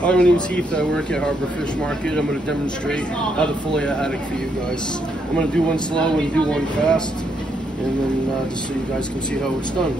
Hi, my name is Heath. I work at Harbor Fish Market. I'm going to demonstrate how to fillet a haddock for you guys. I'm going to do one slow and do one fast, and then uh, just so you guys can see how it's done.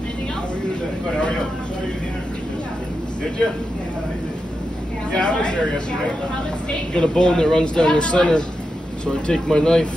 Anything else? How are you today? Good, how are you? Did you? Yeah, I was there yesterday. I got a bone that runs down the center, so I take my knife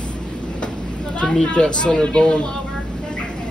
to meet that center bone,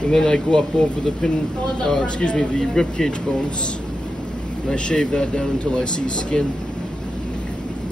and then I go up over the pin, uh, excuse me, the rib cage bones, and I shave that down until I see skin.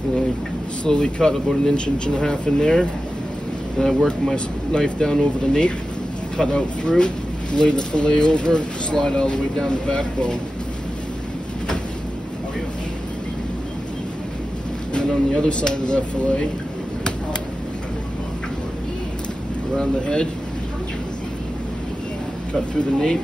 And I slowly cut about an inch, inch and a half in there. Then I work my knife down over the nape, cut out through, lay the fillet over, slide all the way down the backbone. And then on the other side of that fillet, around the head, cut through the nape.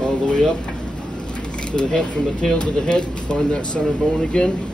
All the way up to the head, from the tail to the head, find that center bone again.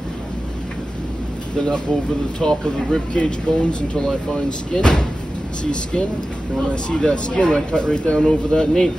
Then up over the top of the rib cage bones until I find skin, see skin. And when I see that skin, I cut right down over that nape.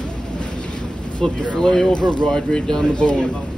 Flip the fillet over, ride right down the bone.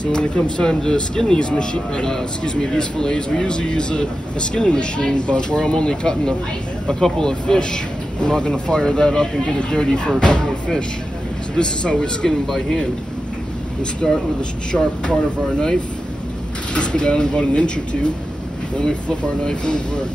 So when it comes time to skin these machine, uh, excuse me, these fillets, we usually use a, a skinning machine, but where I'm only cutting a, a couple of fish, I'm not gonna fire that up and get it dirty for a couple of fish. So this is how we skin them by hand. We start with the sharp part of our knife, just go down about an inch or two, then we flip our knife over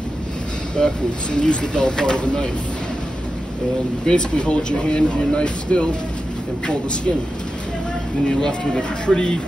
backwards and use the dull part of the knife. And basically hold your hand, and your knife still, and pull the skin. Then you're left with a pretty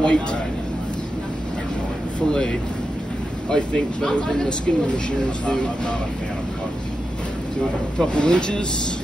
white fillet. I think better than the skinning machines do. I'm a fan of cuts. Do a couple inches.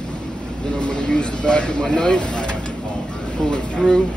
Then I'm going to use the back of my knife, I have to call. pull it through.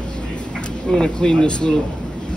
I'm going to clean this little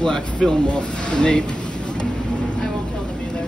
black film off the nape, I won't kill them either.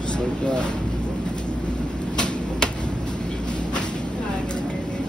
just like that.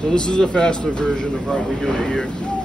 So this is a faster version of how we do it here.